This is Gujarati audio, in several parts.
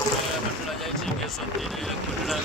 મંડળા જાય છે કેશોદથી મંડળા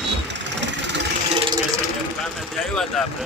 કેશોદ એમ આવ્યા હતા આપણે.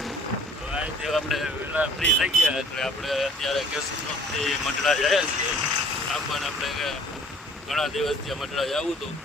તો અહીંથી આપણે વહેલા ફ્રી થઈ ગયા એટલે આપણે અત્યારે કેશોદથી મંડળા જાય છીએ આમ પણ આપણે ઘણા દિવસથી મંડળા જવું હતું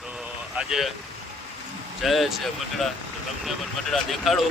તો આજે જાય છે મંડળા. તો તમને પણ મંડળા દેખાડો.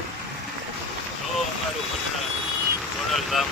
તો અમારું મંડળા સોનલ ગામ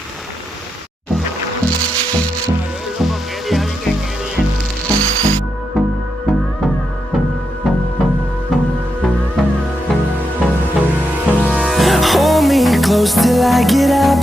close till I get up.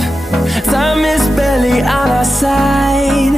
Time is barely on our side.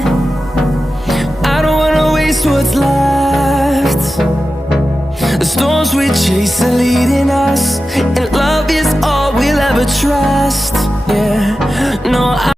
I don't wanna waste what's left. The storms we chase are leading us, and love is all we'll ever trust. Yeah, no, I.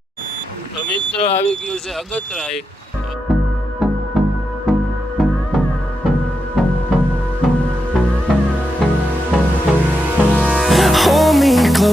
તો મિત્ર આવી ગયું છે અગતરાય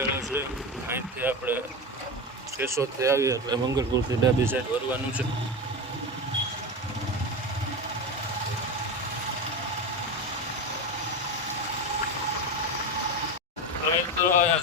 Board છે. અહીંથી આપણે કેશોદથી આવીએ એટલે મંગલપુરથી ડાબી સાઈડ વરવાનું છે.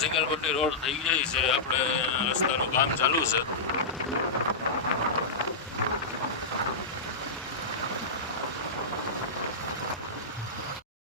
સિંગલપટ્ટી રોડ થઈ ગઈ છે. આપણે રસ્તાનું કામ ચાલુ છે.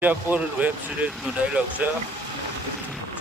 વેબ વેબ સિરીઝનો ડાયલોગ છે.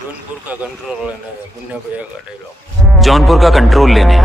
जौनपुर का कंट्रोल लेने मुन्ने भैया का डायलॉग जौनपुर का कंट्रोल लेने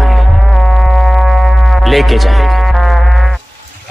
लेके जाए।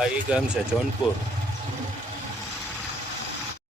आई गम से जौनपुर।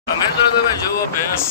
हमें तो मैं जो भैंस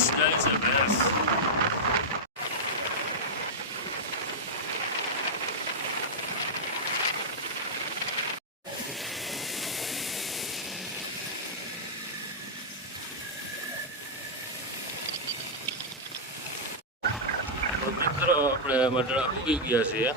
આપણે મટડા ઉગી ગયા છીએ.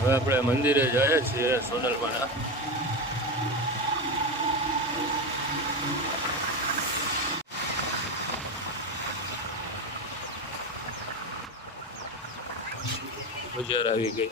હવે આપણે મંદિરે જઈએ છીએ સોનલમાના બજાર આવી ગઈ.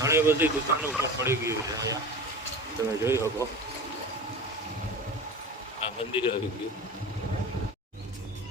ઘણી બધી દુકાનો પણ પડી ગઈ છે અહીંયા. તમે જોઈ શકો. મંદિર આવી ગયું.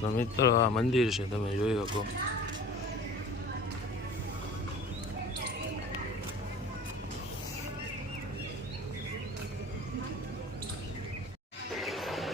તો મિત્રો આ મંદિર છે તમે જોઈ શકો.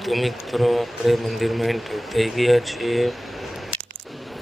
તો મિત્રો આપણે મંદિરમાં એન્ટર થઈ ગયા છીએ.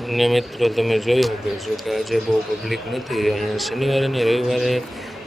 અને મિત્રો તમે જોઈ શકો છો કે આજે બહુ પબ્લિક નથી. અહીંયા શનિવારે અને રવિવારે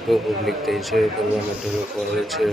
બહુ પબ્લિક થઈ છે. કરવા માટે લોકો આવે છે.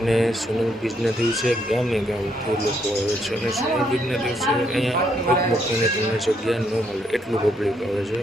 અને સોનલ બીજના દિવસે ગામે ગામથી લોકો આવે છે. અને સોનલ બીજના દિવસે અહીંયા પગ મૂકીને તમને જગ્યા ન મળે એટલું પબ્લિક આવે છે.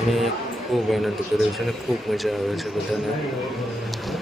અને ખૂબ આનંદ કરે છે અને ખૂબ મજા આવે છે બધાને.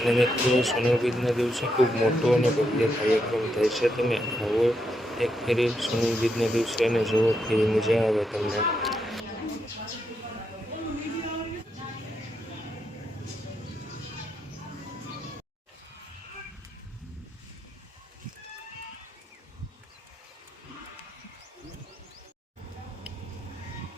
અને મિત્રો, સોનલ બીજના દિવસે ખૂબ મોટો અને ભવ્ય કાર્યક્રમ થાય છે. તમે આવો એક ફેરી સોનલ બીજના દિવસે અને જુઓ કેવી મજા આવે તમને.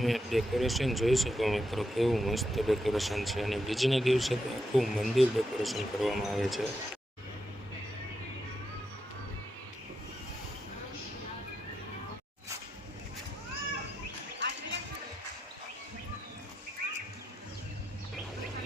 તમે ડેકોરેશન જોઈ શકો મિત્રો કેવું મસ્ત ડેકોરેશન છે અને બીજના દિવસે આખું મંદિર ડેકોરેશન કરવામાં આવે છે.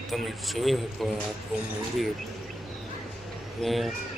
તમે જોઈ શકો આખું મંદિર ને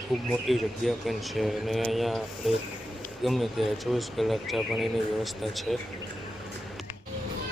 ખૂબ મોટી જગ્યા પણ છે અને અહીંયા આપણે ગમે ત્યારે ચોવીસ કલાક ચા પાણીની વ્યવસ્થા છે.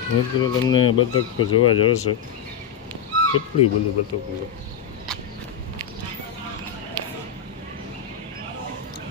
મિત્રો, તમને બતક જોવા જશે કેટલી બધી બતકો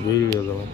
જોઈ લો તમે.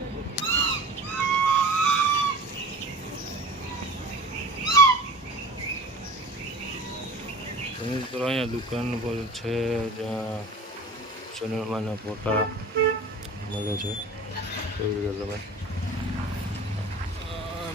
મિત્રો, અહીંયા દુકાન પર છે જ્યાં સોનલમાના ફોટા મળે છે. એવી રીતે તમે.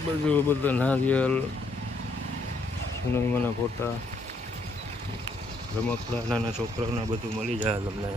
બધું બધા નારિયેલ સોનલમાના ફોટા, રમકડા, નાના છોકરાઓના બધું મળી જાય તમને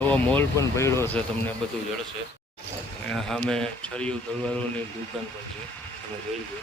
નવો મોલ પણ પડ્યો છે, તમને બધું અને સામે છરિયું તલવારોની દુકાન પણ છે, તમે જોઈ લો.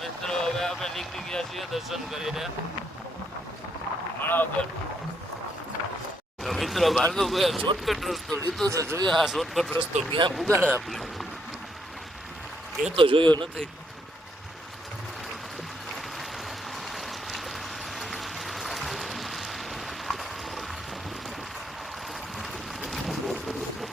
મિત્રો, હવે આપણે નીકળી ગયા છીએ દર્શન કરીને માણાવદર તો મિત્રો ભાર્ગવભાઈ શોર્ટકટ રસ્તો લીધો છે, જોઈએ આ શોર્ટકટ રસ્તો ક્યાં પુગાડે આપણે? એ તો જોયો નથી.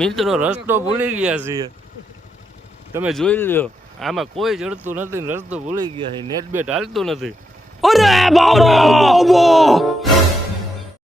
મિત્રો રસ્તો ભૂલી ગયા છીએ. તમે જોઈ લ્યો આમાં કોઈ જડતું નથી ને રસ્તો ભૂલી ગયા છે. નેટ બેટ હાલતું નથી.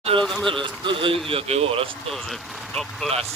મિત્રો તમે રસ્તો જોઈ લ્યો કેવો રસ્તો છે. Top class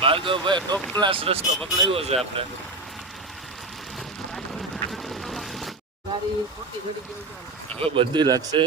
Bhargavbhai top class રસ્તો પકડાયો છે આપણે હવે બધી લાગશે.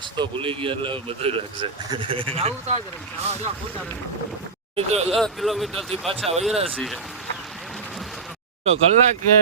રસ્તો ભૂલી ગયા એટલે બધું લાગશે દસ કિલોમીટરથી પાછા વૈરા છીએ. તો કલાકે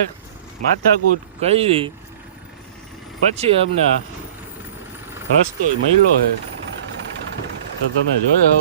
માથાકૂટ કરી પછી અમને રસ્તો મળ્યો છે તો તમે જોયો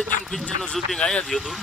Arjun પિક્ચરનું શૂટિંગ અહીંયા થયું હતું.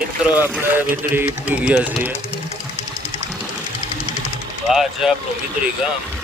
મિત્રો, આપણે મિત્રી ગયા છીએ. આ છે આપણું મિત્રી ગામ.